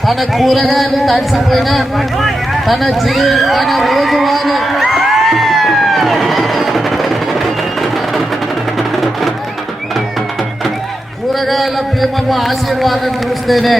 తన కూరగాయలు తడిసిపోయినా తన జీ తన రోజువారి కూరగాయల భీమము ఆశీర్వాదం చూస్తేనే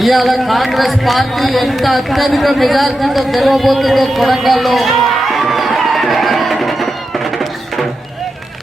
ఇవాళ కాంగ్రెస్ పార్టీ ఎంత అత్యధిక మెజార్టీతో గెలవబోతుందో కొడంగల్లో.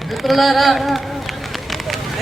మిత్రులారా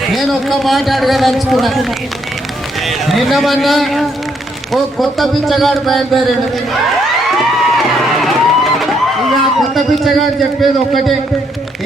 నేను ఒక్క మాట అడగదలుచుకున్నాను నిన్న మొన్న ఓ కొత్త పిచ్చగాడు బయలుదేరాడు. ఇక ఆ కొత్త పిచ్చగాడు చెప్పేది ఒక్కటే.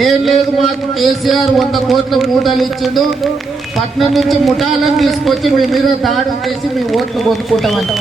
ఏం లేదు మాకు కేసీఆర్ వంద కోట్ల మూటలు ఇచ్చిండు. పట్నం నుంచి ముఠాలను తీసుకొచ్చి మీ మీద దాడి చేసి మీ ఓట్లు కొట్టుకుంటామంట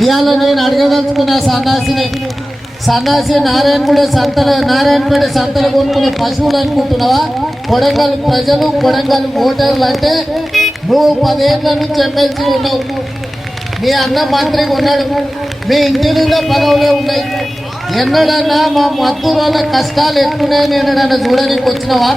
ఇవాళ నేను అడగదలుచుకున్న సన్నాసిని సన్నాసి నారాయణపూడి సంతల నారాయణపేట సంతలు కొనుక్కునే పశువులు అనుకుంటున్నావా? కొడంగల్ ప్రజలు కొడంగల్ ఓటర్లు అంటే నువ్వు పదేళ్ళ నుంచి ఎమ్మెల్సీ ఉన్నావు. మీ అన్న మంత్రిగా ఉన్నాడు మీ ఇంటి నిండా పదవులే ఉన్నాయి. ఎన్నడన్నా మా మద్దూరుల వాళ్ళ కష్టాలు ఎట్టున్నాయని ఎన్నడన్నా చూడడానికి వచ్చినవా?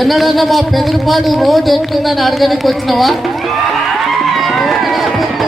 ఎన్నడన్నా మా పెదరిపాడు రోడ్డు ఎట్టుందని అడగడానికి వచ్చినవా?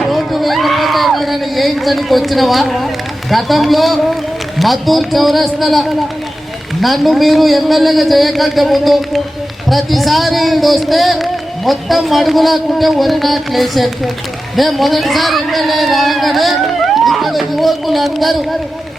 రోడ్డు లేకపోతే ఎన్నడన్నా వేయించడానికి వచ్చినవా? గతంలో మద్దూరు చౌరస్తల నన్ను మీరు ఎమ్మెల్యేగా చేయకంటే ముందు ప్రతిసారి వస్తే మొత్తం అడుగులాకుంటే వరి నాట్లు వేసారు మేము మొదటిసారి ఎమ్మెల్యే రాగానే ఇక్కడ యువకులందరూ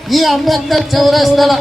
ఈ అంబేద్కర్ చౌరస్తల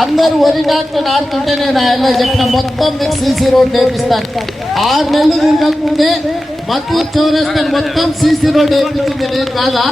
అందరూ వరి నాట్లు నాడుతుంటే నేను ఆయన చెప్పిన మొత్తం మీకు సీసీ రోడ్ వేపిస్తాను ఆరు నెలలు తిరగకుంటే మత్తూరు చౌరస్తలు మొత్తం సీసీ రోడ్ వేపించింది నేను కాదా?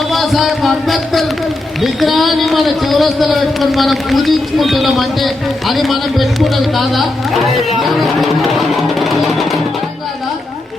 బాబాసాహెబ్ అంబేద్కర్ విగ్రహాన్ని మన చౌరస్తలో పెట్టుకొని మనం పూజించుకుంటున్నాం అంటే అది మనం పెట్టుకున్నది కాదా?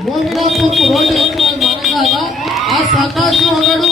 మోమినాపూర్కు రోడ్డు వేసుకున్నది మనం కాదా? ఆ సన్నాసి ఒకడు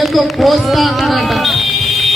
ఏదో కోస్తా అన్నాడంట.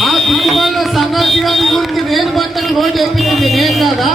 ఆ కుటుంబంలో సన్నాసి గారి ఊరికి నేను పట్టని రోడ్డు ఎక్కింది నేను కాదా?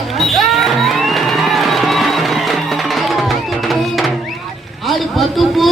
ఆడి బతుకు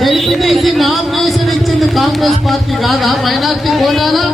జరిపి తీసి నామినేషన్ ఇచ్చింది కాంగ్రెస్ పార్టీ కాదా? మైనార్టీ కోటానా?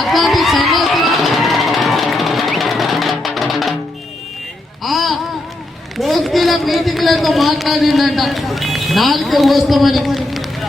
అట్లాంటి సన్యాసి మీటింగ్లతో మాట్లాడిందంట. నాలుగే వస్తామని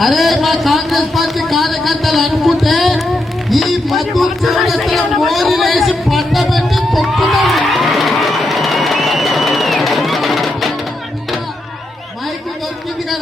అరే మా కాంగ్రెస్ పార్టీ కార్యకర్తలు అనుకుంటే ఈ మద్దతు మోరీ వేసి పట్టబెట్టి తొక్కుతా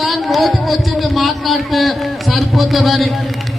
కానీ నోటికి వచ్చింది మాట్లాడితే సరిపోతుందని.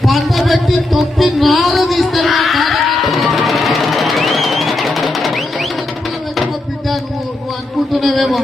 పంట పెట్టి తొక్కి నార తీస్తారు బిడ్డ నువ్వు నువ్వు అనుకుంటున్నావేమో.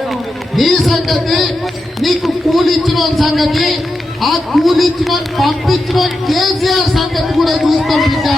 నీ సంగతి నీకు కూలిచ్చిన సంగతి ఆ కూలిచ్చిన పంపించిన కేసీఆర్ సంగతి కూడా చూస్తాం బిడ్డ.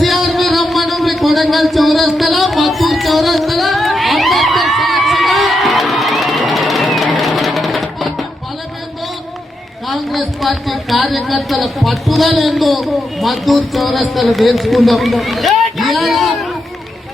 కేసీఆర్ మీ రమ్మను మీ కొడంగల్ చౌరస్తల మత్తూరు చౌరస్తల అంబేద్కర్ సాక్షిగా. బలమేందో కాంగ్రెస్ పార్టీ కార్యకర్తల పట్టుదల ఏందో మద్దూరు చౌరస్తలు తెలుసుకుందాం ఇవాళ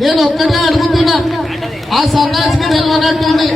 నేను ఒక్కటే అడుగుతున్నా ఆ సన్నాసికి తెలియనట్టుంది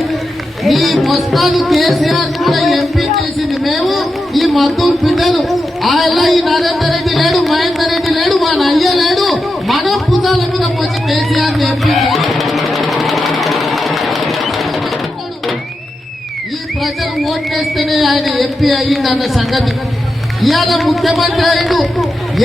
ఈ మొత్తాలు కేసీఆర్ కూడా ఎంపీ చేసింది మేము ఈ మద్దూరు బిడ్డలు. ఓట్లేస్తేనే ఆయన ఎంపీ అయ్యిందన్న సంగతి. ఇవాళ ముఖ్యమంత్రి అయిండు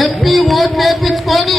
ఎంపీ ఓట్ వేపించుకొని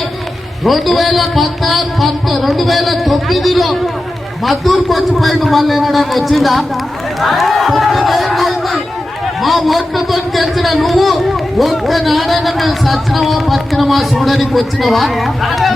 రెండు వేల పద్నాలుగు రెండు వేల తొమ్మిదిలో మద్దూరుకు వచ్చిపోయిండు మళ్ళీ ఏనాడని వచ్చిందా మా ఓట్లతో గెలిచిన నువ్వు ఒక్క నాడైనా మేము సచ్చినవా బతికినవా చూడడానికి వచ్చినవా?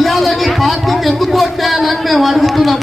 ఇవాళ నీ పార్టీకి ఎందుకు ఓట్లేయాలని మేము అడుగుతున్నాం.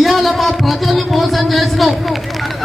ఇవాళ మా ప్రజల్ని మోసం చేసినావు.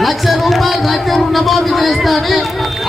లక్ష రూపాయలు రైతులు రుణమాఫీ చేస్తానని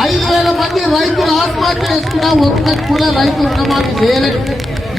ఐదు వేల మంది రైతులు ఆత్మహత్య చేసుకున్నా ఒక్కటి కూడా రైతు రుణమాఫీ చేయలేదు.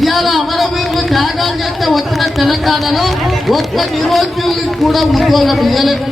ఇవాళ అమరవీరులు త్యాగాలు చేస్తే వచ్చిన తెలంగాణలో ఒక్క నిరుద్యోగికి కూడా ఉద్యోగం ఇవ్వలేదు.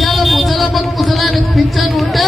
ఇవాళ ముసలమ్మ ముసలానికి పింఛన్ ఉంటే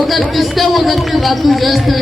ఒకరికి ఇస్తే ఒకరికి రద్దు చేస్తే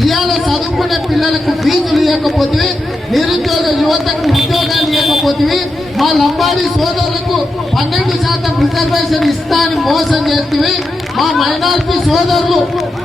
ఇవాళ చదువుకునే పిల్లలకు ఫీజులు ఇవ్వకపోతే నిరుద్యోగ యువతకు ఉద్యోగాలు ఇవ్వకపోతే మా లంబాడి సోదరులకు పన్నెండు శాతం రిజర్వేషన్ ఇస్తా అని మోసం చేస్తే మా మైనార్టీ సోదరులు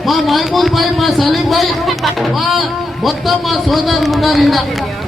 మా మహమూద్ భాయ్ మా సలీం భాయ్ మా మొత్తం మా సోదరులు ఉన్నారు ఈడ.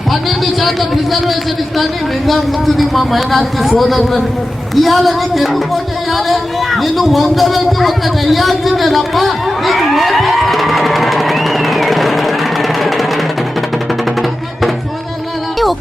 పన్నెండు శాతం రిజర్వేషన్ ఇస్తాని నిజాం ముందుది మా మైనార్టీ సోదరులను. ఇవాళ నీకు ఎందుకు ఓటు వేయాలి? నిన్ను వంద వ్యక్తి ఒక్కటి వేయాల్సిందే తప్ప నీకు ఓటు